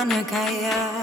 wanna kaya.